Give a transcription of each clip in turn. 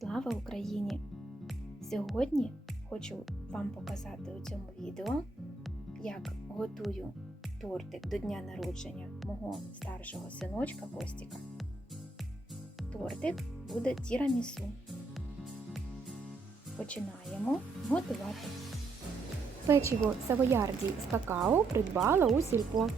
Слава Україні! Сьогодні хочу вам показати у цьому відео, як готую тортик до дня народження мого старшого синочка Костіка. Тортик буде тірамісу. Починаємо готувати. Печиво савоярді з какао придбала у сільпо.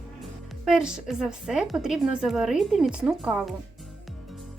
Перш за все потрібно заварити міцну каву.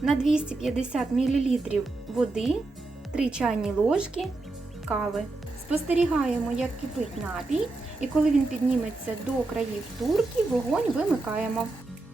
На 250 мл води 3 чайні ложки кави. Спостерігаємо, як кипить напій, і коли він підніметься до країв турки, вогонь вимикаємо.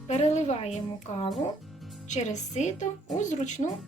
Переливаємо каву через сито у зручну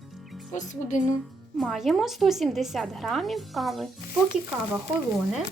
посудину. Маємо 170 грамів кави. Поки кава холоне,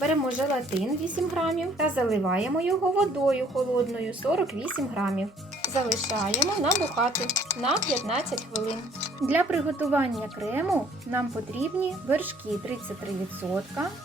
беремо желатин 8 грамів та заливаємо його водою холодною 48 грамів. Залишаємо набухати на 15 хвилин. Для приготування крему нам потрібні вершки 33%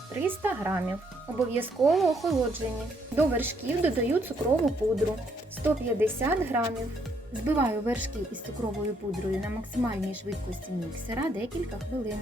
300 грамів. Обов'язково охолоджені. До вершків додаю цукрову пудру 150 грамів. Збиваю вершки із цукровою пудрою на максимальній швидкості міксера декілька хвилин.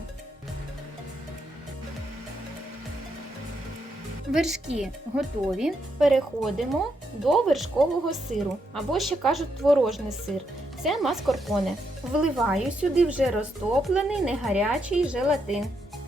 Вершки готові. Переходимо до вершкового сиру, або ще кажуть творожний сир. Це маскарпоне. Вливаю сюди вже розтоплений негарячий желатин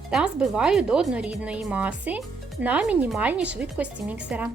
та збиваю до однорідної маси на мінімальній швидкості міксера.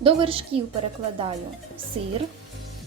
До вершків перекладаю сир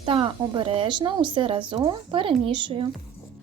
та обережно усе разом перемішую.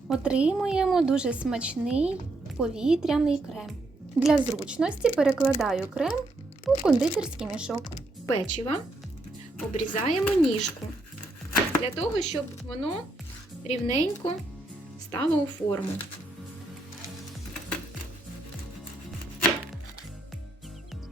Отримуємо дуже смачний повітряний крем. Для зручності перекладаю крем у кондитерський мішок. Печива обрізаємо ніжку для того, щоб воно рівненько стало у форму.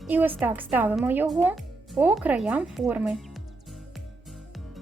І ось так ставимо його по краям форми.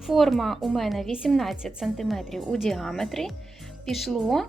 Форма у мене 18 см у діаметрі. Пішло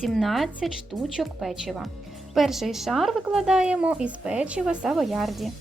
17 штучок печива. Перший шар викладаємо із печива савоярді.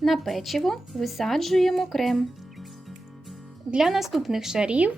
На печиво висаджуємо крем. Для наступних шарів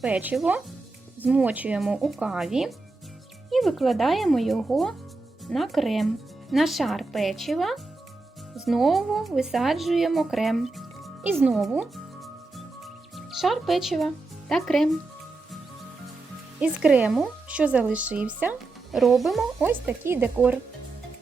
печиво змочуємо у каві і викладаємо його на крем. На шар печива знову висаджуємо крем. І знову шар печива та крем. Із крему, що залишився, робимо ось такий декор.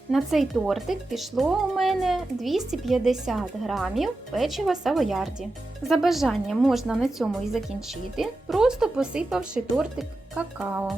На цей тортик пішло у мене 250 грамів печива савоярді. За бажанням можна на цьому і закінчити, просто посипавши тортик какао.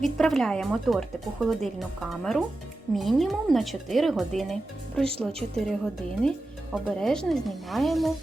Відправляємо тортик у холодильну камеру мінімум на 4 години. Пройшло 4 години, обережно знімаємо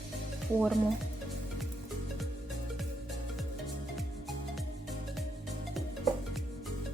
форму.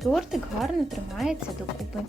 Тортик гарно тримається докупи.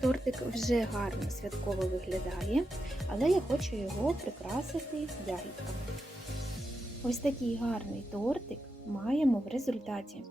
Тортик вже гарно святково виглядає, але я хочу його прикрасити ягідками. Ось такий гарний тортик маємо в результаті.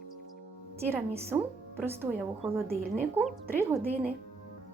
Тірамісу простояв у холодильнику 3 години.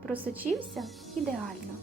Просочився ідеально.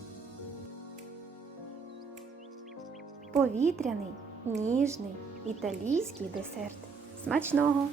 Повітряний, ніжний італійський десерт. Смачного!